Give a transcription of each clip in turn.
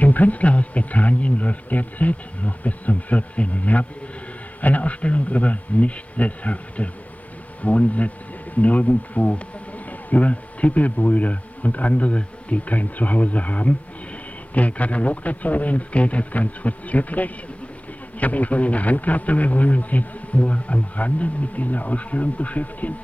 Im Künstlerhaus Bethanien läuft derzeit noch bis zum 14. März eine Ausstellung über nicht sesshafte Wohnsitz nirgendwo, über Tippelbrüder und andere, die kein Zuhause haben. Der Katalog dazu übrigens gilt als ganz vorzüglich. Ich habe ihn schon in der Hand gehabt, aber wir wollen uns jetzt nur am Rande mit dieser Ausstellung beschäftigen.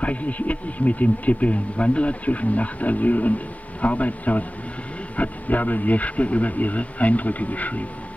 Reichlich ist sich mit dem Tippel, Wanderer zwischen Nachtasyl und Arbeitshaus, hat Bärbel Jeschke über ihre Eindrücke geschrieben.